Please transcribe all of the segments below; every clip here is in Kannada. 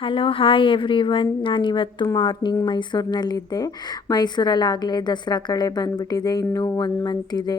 ಹಲೋ, ಹಾಯ್ ಎವ್ರಿ ಒನ್ ನಾನಿವತ್ತು ಮಾರ್ನಿಂಗ್ ಮೈಸೂರಿನಲ್ಲಿದ್ದೆ. ಮೈಸೂರಲ್ಲಾಗಲೇ ದಸರಾ ಕಳೆ ಬಂದುಬಿಟ್ಟಿದೆ. ಇನ್ನೂ ಒಂದು ಮಂತ್ ಇದೆ.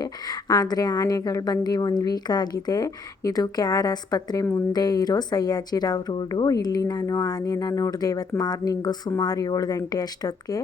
ಆದರೆ ಆನೆಗಳು ಬಂದು ಒಂದು ವೀಕ್ ಆಗಿದೆ. ಇದು ಕೆ ಆರ್ ಆಸ್ಪತ್ರೆ ಮುಂದೆ ಇರೋ ಸಯ್ಯಾಜಿರಾವ್ ರೋಡು. ಇಲ್ಲಿ ನಾನು ಆನೆನ ನೋಡಿದೆ ಇವತ್ತು ಮಾರ್ನಿಂಗು ಸುಮಾರು ಏಳು ಗಂಟೆ ಅಷ್ಟೊತ್ತಿಗೆ.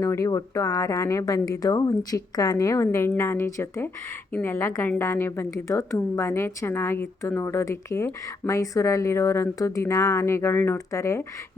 ನೋಡಿ ಒಟ್ಟು ಆರು ಆನೆ ಬಂದಿದ್ದೋ, ಒಂದು ಚಿಕ್ಕ ಆನೆ, ಒಂದು ಹೆಣ್ಣು ಆನೆ ಜೊತೆ. ಇನ್ನೆಲ್ಲ ಗಂಡ ಆನೆ ಬಂದಿದ್ದೋ ತುಂಬಾ ಚೆನ್ನಾಗಿತ್ತು ನೋಡೋದಕ್ಕೆ. ಮೈಸೂರಲ್ಲಿರೋರಂತೂ ದಿನ ಆನೆಗಳು ನೋಡ್ತಾರೆ.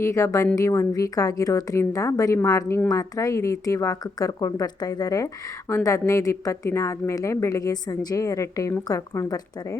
ಈಗ ಬಂದು ಒಂದು ವೀಕ್ ಆಗಿರೋದ್ರಿಂದ ಬರೀ ಮಾರ್ನಿಂಗ್ ಮಾತ್ರ ಈ ರೀತಿ ವಾಕಿಗೆ ಕರ್ಕೊಂಡು ಬರ್ತಾ ಇದ್ದಾರೆ ಒಂದು ಹದಿನೈದು ಇಪ್ಪತ್ತು ದಿನ ಆದಮೇಲೆ ಬೆಳಗ್ಗೆ ಸಂಜೆ ಎರಡು ಟೈಮು ಕರ್ಕೊಂಡು ಬರ್ತಾರೆ.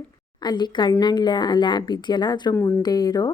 ಅಲ್ಲಿ ಕಣ್ಣನ್ ಲ್ಯಾಬ್ ಇದೆಯಲ್ಲ, ಅದ್ರ ಮುಂದೆ ಇರೋ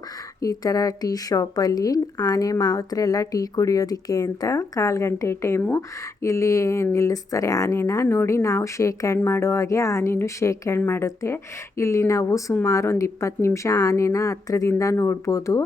ಈ ಥರ ಟೀ ಶಾಪಲ್ಲಿ ಆನೆ ಮಾತ್ರ ಎಲ್ಲ ಟೀ ಕುಡಿಯೋದಕ್ಕೆ ಅಂತ ಕಾಲು ಗಂಟೆ ಟೈಮು ಇಲ್ಲಿ ನಿಲ್ಲಿಸ್ತಾರೆ ಆನೆನ. ನೋಡಿ ನಾವು ಶೇಕ್ ಹ್ಯಾಂಡ್ ಮಾಡೋ ಹಾಗೆ ಆನೆನೂ ಶೇಕ್ ಹ್ಯಾಂಡ್ ಮಾಡುತ್ತೆ. ಇಲ್ಲಿ ನಾವು ಸುಮಾರು ಒಂದು ಇಪ್ಪತ್ತು ನಿಮಿಷ ಆನೆನ ಹತ್ರದಿಂದ ನೋಡ್ಬೋದು.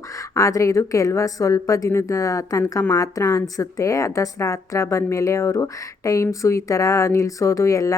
ಆದರೆ ಇದು ಕೆಲವ ಸ್ವಲ್ಪ ದಿನದ ತನಕ ಮಾತ್ರ ಅನಿಸುತ್ತೆ. ದಸರಾ ಹತ್ರ ಬಂದಮೇಲೆ ಅವರು ಟೈಮ್ಸು ಈ ಥರ ನಿಲ್ಲಿಸೋದು ಎಲ್ಲ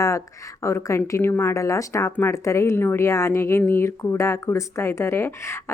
ಅವರು ಕಂಟಿನ್ಯೂ ಮಾಡಲ್ಲ ಸ್ಟಾಪ್ ಮಾಡ್ತಾರೆ. ಇಲ್ಲಿ ನೋಡಿ ಆನೆಗೆ ನೀರು ಕೂಡ ಕುಡಿಸ್ತಾ ಇದ್ದಾರೆ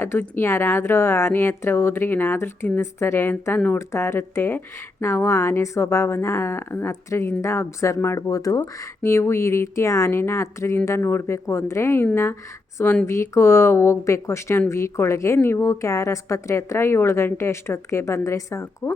ಅದು ಯಾರಾದರೂ ಆನೆ ಹತ್ರ ಹೋದರೆ ಏನಾದರೂ ತಿನ್ನಿಸ್ತಾರೆ ಅಂತ ನೋಡ್ತಾ ಇರುತ್ತೆ. ನಾವು ಆನೆ ಸ್ವಭಾವನ ಹತ್ರದಿಂದ ಅಬ್ಸರ್ವ್ ಮಾಡ್ಬೋದು. ನೀವು ಈ ರೀತಿ ಆನೆನ ಹತ್ರದಿಂದ ನೋಡಬೇಕು ಅಂದರೆ ಇನ್ನು ಒಂದು ವೀಕ್ ಹೋಗಬೇಕು, ಅಷ್ಟೇ ಒಂದು ವೀಕ್ ಒಳಗೆ. ನೀವು ಕೆ ಆರ್ ಆಸ್ಪತ್ರೆ ಹತ್ರ ಏಳು ಗಂಟೆ ಅಷ್ಟೊತ್ತಿಗೆ ಬಂದರೆ ಸಾಕು.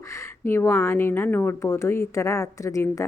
ನೀವು ಆನೆನ ನೋಡ್ಬೋದು ಈ ಥರ ಹತ್ರದಿಂದ.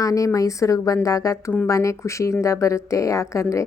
ಆನೆ ಮೈಸೂರಿಗೆ ಬಂದಾಗ ತುಂಬಾ ಖುಷಿಯಿಂದ ಬರುತ್ತೆ. ಯಾಕಂದರೆ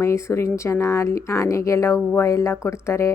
ಮೈಸೂರಿನ ಜನ ಅಲ್ಲಿ ಆನೆಗೆಲ್ಲ ಹೂವು ಎಲ್ಲ ಕೊಡ್ತಾರೆ.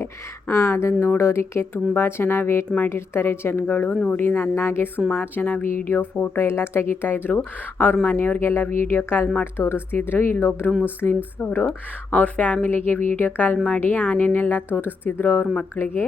ಅದನ್ನು ನೋಡೋದಕ್ಕೆ ತುಂಬ ಜನ ವೇಟ್ ಮಾಡಿರ್ತಾರೆ ಜನಗಳು. ನೋಡಿ, ನನ್ನಾಗೆ ಸುಮಾರು ಜನ ವೀಡಿಯೋ ಫೋಟೋ ಎಲ್ಲ ತೆಗಿತಾಯಿದ್ರು ಅವ್ರ ಮನೆಯವ್ರಿಗೆಲ್ಲ ವೀಡಿಯೋ ಕಾಲ್ ಮಾಡಿ ತೋರಿಸ್ತಿದ್ರು. ಇಲ್ಲೊಬ್ಬರು ಮುಸ್ಲಿಮ್ಸ್ ಅವರು, ಅವ್ರ ಫ್ಯಾಮಿಲಿಗೆ ವೀಡಿಯೋ ಕಾಲ್ ಮಾಡಿ ಆನೆನೆಲ್ಲ ತೋರಿಸ್ತಿದ್ರು ಅವ್ರ ಮಕ್ಕಳಿಗೆ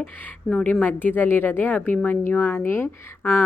ನೋಡಿ, ಮಧ್ಯದಲ್ಲಿರೋದೆ ಅಭಿಮನ್ಯು ಆನೆ.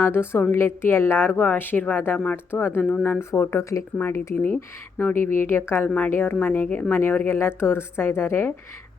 ಅದು ಸೊಂಡ್ಲೆತ್ತಿ ಎಲ್ಲರಿಗೂ ಆಶೀರ್ವಾದ ಮಾಡ್ತು. ಅದನ್ನು ನಾನು ಫೋಟೋ ಕ್ಲಿಕ್ ಮಾಡಿದ್ದೀನಿ. ನೋಡಿ ವಿಡಿಯೋ ಕಾಲ್ ಮಾಡಿ ಅವ್ರ ಮನೆಗೆ, ಮನೆಯವ್ರಿಗೆಲ್ಲ ತೋರಿಸ್ತಾ ಇದ್ದಾರೆ.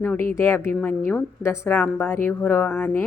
ನೋಡಿ ಇದೇ ಅಭಿಮನ್ಯು, ದಸರಾ ಅಂಬಾರಿ, ಹೊರೋ ಆನೆ.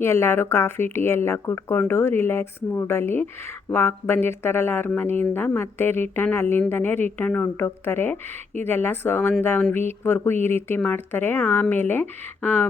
ಎಲ್ಲರೂ ಕಾಫಿ, ಟೀ ಎಲ್ಲ ಕುಡ್ಕೊಂಡು ರಿಲ್ಯಾಕ್ಸ್ ಮೂಡಲ್ಲಿ ವಾಕ್ ಬಂದಿರ್ತಾರಲ್ಲ ಅವ್ರ ಮನೆಯಿಂದ ಮತ್ತೆ ರಿಟರ್ನ್ ಅಲ್ಲಿಂದನೇ ರಿಟರ್ನ್ ಹೊಂಟೋಗ್ತಾರೆ. ಇದೆಲ್ಲ ಸೊ, ಒಂದು ಒಂದು ವೀಕ್ವರೆಗೂ ಈ ರೀತಿ ಮಾಡ್ತಾರೆ. ಆಮೇಲೆ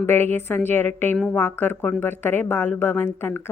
ಬೆಳಗ್ಗೆ ಸಂಜೆ ಎರಡು ಟೈಮು ವಾಕ್ ಕರ್ಕೊಂಡು ಬರ್ತಾರೆ ಬಾಲುಭವನ್ ತನಕ.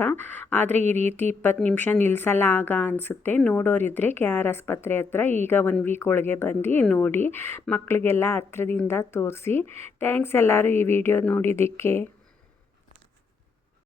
ಆದರೆ ಈ ರೀತಿ ಇಪ್ಪತ್ತು ನಿಮಿಷ ನಿಲ್ಲಿಸಲ್ಲ ಆಗ ಅನಿಸುತ್ತೆ. ನೋಡೋರಿದ್ದರೆ ಕೆ ಆರ್ ಆಸ್ಪತ್ರೆ ಹತ್ರ ಈಗ ಒಂದು ವೀಕ್ ಒಳಗೆ ಬಂದು ನೋಡಿ ಮಕ್ಕಳಿಗೆಲ್ಲ ಹತ್ರದಿಂದ ತೋರಿಸಿ. ಥ್ಯಾಂಕ್ಸ್ ಎಲ್ಲರೂ ಈ ವಿಡಿಯೋ ನೋಡಿದ್ದಕ್ಕೆ.